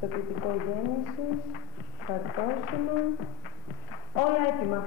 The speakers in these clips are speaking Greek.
πιστοποιητικό γέννησης, χαρτόσημα, όλα έτοιμα.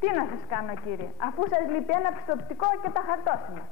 Τι να σας κάνω κύριε, αφού σας λείπει ένα πιστοποιητικό και τα χαρτόσημα.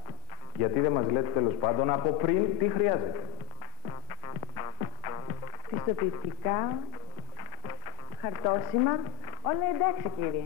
Γιατί δεν μας λέτε τέλος πάντων από πριν τι χρειάζεται. Πιστοποιητικά, χαρτόσημα, όλα εντάξει κύριε.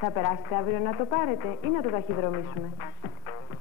Θα περάσετε αύριο να το πάρετε ή να το ταχυδρομήσουμε.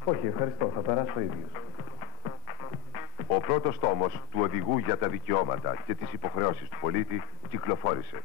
Όχι, ευχαριστώ. Θα περάσω ίδιος. Ο πρώτος τόμος του οδηγού για τα δικαιώματα και τις υποχρεώσεις του πολίτη κυκλοφόρησε.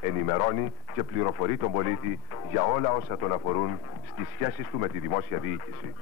Ενημερώνει και πληροφορεί τον πολίτη για όλα όσα τον αφορούν στις σχέσεις του με τη δημόσια διοίκηση.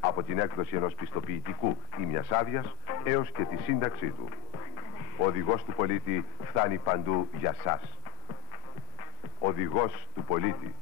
Από την έκδοση ενός πιστοποιητικού ή μιας άδειας έως και τη σύνταξή του. Ο οδηγός του πολίτη φτάνει παντού για σας. Οδηγός του πολίτη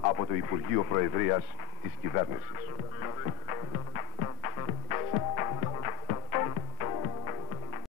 από το Υπουργείο Προεδρίας της Κυβέρνησης.